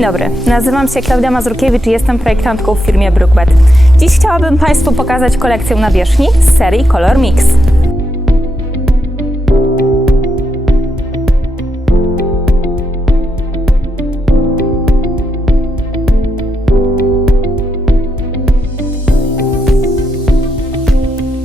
Dzień dobry, nazywam się Klaudia Mazurkiewicz i jestem projektantką w firmie Brookbet. Dziś chciałabym Państwu pokazać kolekcję nawierzchni z serii Color Mix.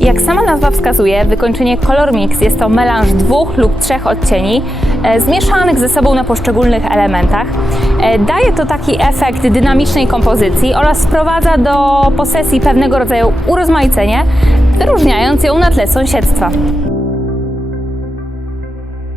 Jak sama nazwa wskazuje, wykończenie Color Mix jest to melanż dwóch lub trzech odcieni e, zmieszanych ze sobą na poszczególnych elementach. E, daje to taki efekt dynamicznej kompozycji oraz wprowadza do posesji pewnego rodzaju urozmaicenie, wyróżniając ją na tle sąsiedztwa.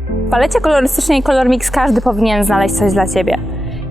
W palecie kolorystycznej Color Mix każdy powinien znaleźć coś dla Ciebie.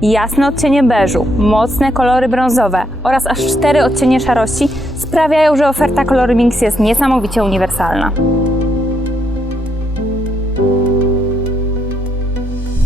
Jasne odcienie beżu, mocne kolory brązowe oraz aż cztery odcienie szarości sprawiają, że oferta Color Mix jest niesamowicie uniwersalna.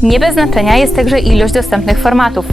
Nie bez znaczenia jest także ilość dostępnych formatów.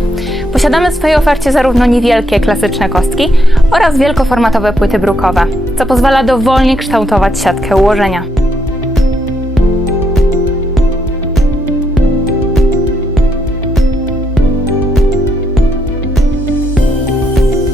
Posiadamy w swojej ofercie zarówno niewielkie klasyczne kostki oraz wielkoformatowe płyty brukowe, co pozwala dowolnie kształtować siatkę ułożenia.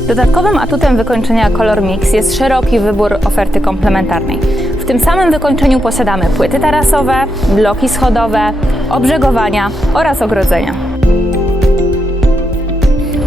Dodatkowym atutem wykończenia Color Mix jest szeroki wybór oferty komplementarnej. W tym samym wykończeniu posiadamy płyty tarasowe, bloki schodowe, obrzegowania oraz ogrodzenia.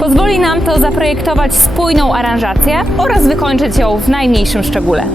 Pozwoli nam to zaprojektować spójną aranżację oraz wykończyć ją w najmniejszym szczególe.